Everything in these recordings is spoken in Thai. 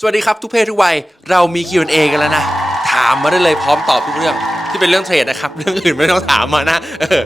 สวัสดีครับ ทุกเพศทุกวัยเรามี Q&A กันแล้วนะ ถามมาได้เลยพร้อมตอบทุกเรื่องที่เป็นเรื่องเทรดนะครับ เรื่องอื่นไม่ต้องถามมานะเออ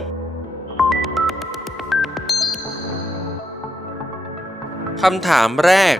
คำถามแรก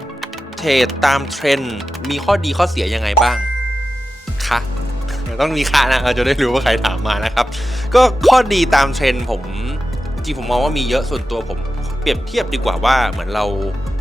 เทรดตามเทรนด์มีข้อดีข้อเสียยังไงบ้างคะต้องมีค่านะเราจะได้รู้ว่าใครถามมานะครับ ก็ข้อดีตามเทรนด์ผมจริงผมมองว่ามีเยอะส่วนตัวผม เปรียบเทียบดีกว่าว่าเหมือนเรา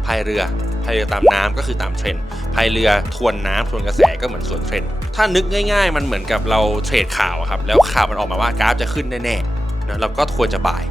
พายเรือ พายเรือตามน้ำก็คือตามเทรนด์พายเรือทวนน้ำทวนกระแสก็เหมือนสวนเทรนด์ถ้านึกง่าย ๆ มันเหมือนกับเราเทรดข่าวครับแล้วข่าวมันออกมาว่ากราฟจะขึ้นแน่ๆนะเราก็ควรจะบ่าย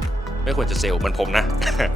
ไม่ควรจะเซลล์เหมือนผมนะ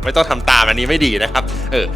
ไม่ต้องทำตามอันนี้ไม่ดีนะครับ เออ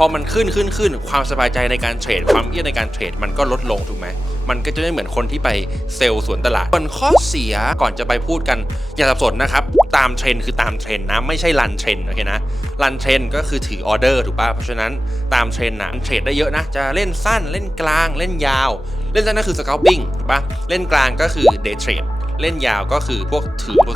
พอมันขึ้นขึ้นขึ้นความสบายใจในการเทรดความเอี้ยในการเทรดมันก็ลดลงถูกไหมมันก็จะไม่เหมือนคนที่ไปเซลล์สวนตลาดส่วนข้อเสียก่อนจะไปพูดกันอย่าสับสนนะครับ ตามเทรนคือตามเทรนนะ ไม่ใช่รันเทรนโอเคนะรันเทรนก็คือถือออเดอร์ถูกป่ะเพราะฉะนั้นตามเทรนนะเทรดได้เยอะนะ จะเล่นสั้นเล่นกลางเล่นยาว เล่นสั้นก็คือส c า l ปิ้งถูกป่ะเล่นกลางก็คือเดย์เทรดเล่นยาวก็คือพวกถือโพ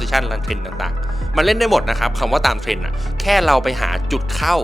ซิชันรันเทรนต่างๆ มันเล่นได้หมดนะครับคำว่าตามเทรนอะแค่เราไปหาจุดเข้า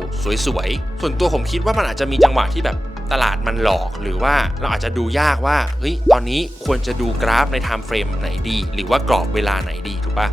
สวยๆ ส่วนตัวผมคิดว่ามันอาจจะมีจังหวะที่แบบตลาดมันหลอกหรือว่าเราอาจจะดูยากว่าเฮ้ยตอนนี้ควรจะดูกราฟในไทม์เฟรมไหนดี หรือว่ากรอบเวลาไหนดีถูกปะ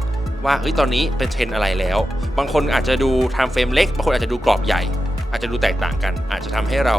ว่าเฮ้ยตอนนี้เป็นเทรนอะไรแล้ว บางคนอาจจะดูไทม์เฟรมเล็ก บางคนอาจจะดูกรอบใหญ่ อาจจะดูแตกต่างกัน อาจจะทำให้เรา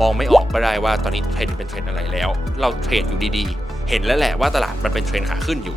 มองไม่ออกก็ได้ว่าตอนนี้เทรนเป็นเทรนอะไรแล้ว เราเทรดอยู่ดีๆ เห็นแล้วแหละว่าตลาดมันเป็นเทรนขาขึ้นอยู่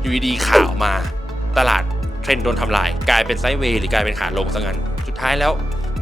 อยู่ดีๆข่าวมา ตลาดเทรนโดนทำลาย กลายเป็นไซด์เวย์หรือกลายเป็นขาลงซะงั้น สุดท้ายแล้ว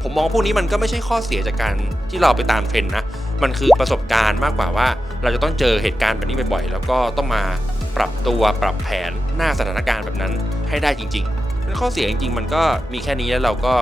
ผมมองพวกนี้มันก็ไม่ใช่ข้อเสียจากการที่เราไปตามเทรนนะ มันคือประสบการณ์มากกว่าว่า เราจะต้องเจอเหตุการณ์แบบนี้บ่อยๆ แล้วก็ต้องมา ปรับตัวปรับแผนหน้าสถานการณ์แบบนั้นให้ได้จริงๆเป็นข้อเสียจริงๆ มันก็มีแค่นี้แล้วเราก็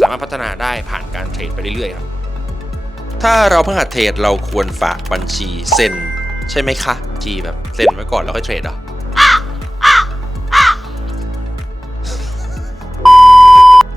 สามารถพัฒนาได้ผ่านการเทรดไปเรื่อยๆครับถ้าเราเพิ่งหัดเทรดเราควรฝากบัญชีเซ็นใช่ไหมคะจีแบบเซ็นไว้ก่อนแล้วค่อยเทรดเหรอ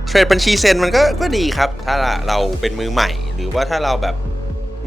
เทรดบัญชีเซ็นมันก็ก็ดีครับ ถ้าเราเป็นมือใหม่ หรือว่าถ้าเราแบบ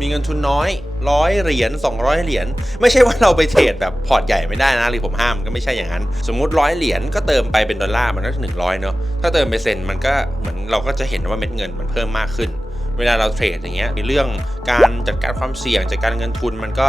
มีเงินทุนน้อยร้อยเหรียญ200 เหรียญไม่ใช่ว่าเราไปเทรดแบบพอร์ตใหญ่ไม่ได้นะหรือผมห้ามก็ไม่ใช่อย่างนั้น สมมุติร้อยเหรียญก็เติมไปเป็นดอลลาร์มันก็หนึ่งร้อยเนาะถ้าเติมไปเซนมันก็เหมือนเราก็จะเห็นว่าเม็ดเงินมันเพิ่มมากขึ้น เวลาเราเทรดอย่างเงี้ยในเรื่องการจัดการความเสี่ยงจัดการเงินทุนมันก็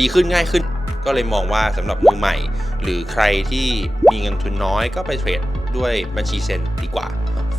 ดีขึ้นง่ายขึ้น ก็เลยมองว่าสำหรับมือใหม่ หรือใครที่มีเงินทุนน้อยก็ไปเทรดด้วยบัญชีเซนดีกว่า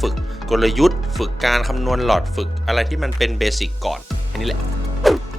ฝึกกลยุทธ์ ฝึกการคำนวณหลอดฝึกอะไรที่มันเป็นเบสิกก่อนแค่นี้แหละ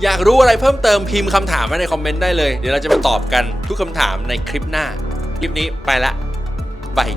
อยากรู้อะไรเพิ่มเติมพิมพ์คำถามไว้ในคอมเมนต์ได้เลย เดี๋ยวเราจะมาตอบกันทุกคำถามในคลิปหน้า คลิปนี้ไปละบาย